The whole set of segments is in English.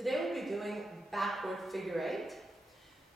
Today we'll be doing backward figure eight.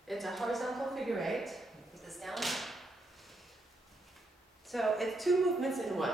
It's a horizontal figure eight. Put this down. So it's two movements in one.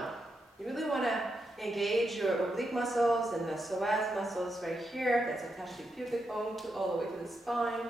You really want to engage your oblique muscles and the psoas muscles right here that's attached to pubic bone all the way to the spine.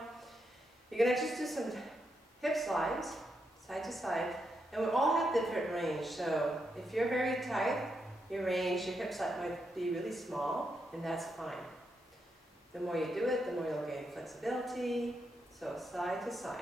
You're going to just do some hip slides, side to side, and we all have different range. So if you're very tight, your range, your hip slide might be really small, and that's fine. The more you do it, the more you'll gain flexibility. So side to side.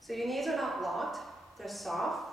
So your knees are not locked, they're soft.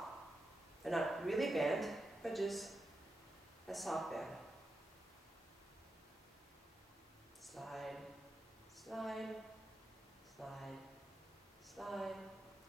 They're not really bent, but just a soft bend. Slide, slide, slide, slide.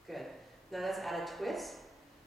Good. Now let's add a twist.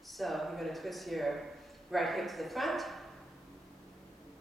So you're going to twist your right hip to the front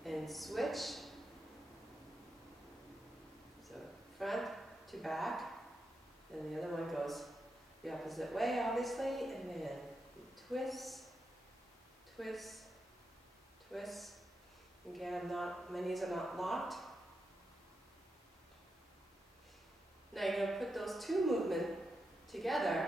and switch. So front back. And the other one goes the opposite way, obviously. And then twist, twist, twist. Again, I'm not, my knees are not locked. Now you're going to put those two movements together,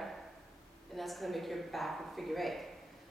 and that's going to make your back a figure eight.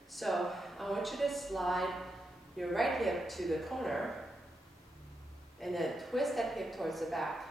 So I want you to slide your right hip to the corner, and then twist that hip towards the back.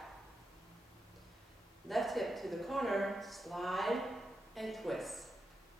Left hip to the corner, slide and twist.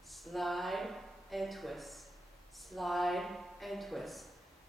Slide and twist. Slide and twist.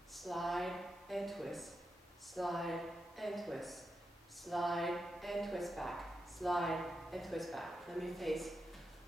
Slide and twist. Slide and twist. Slide and twist back. Slide and twist back. Let me face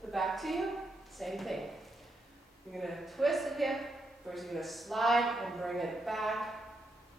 the back to you. Same thing. You're going to twist the hip. First, you're to slide and bring it back.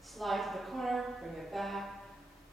Slide to the corner, bring it back.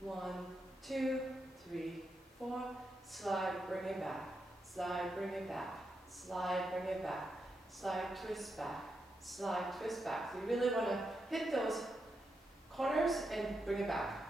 One, two, three, four. Slide, bring it back. Slide, bring it back. Slide, bring it back. Slide, twist back. Slide, twist back. So you really want to hit those corners and bring it back.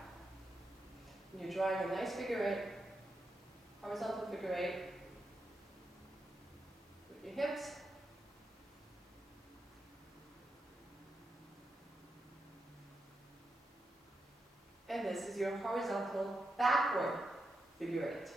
And you're drawing a nice figure eight, horizontal figure eight. With your hips. And this is your horizontal backward figure eight.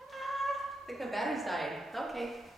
Ah, I think my battery's dying. Okay.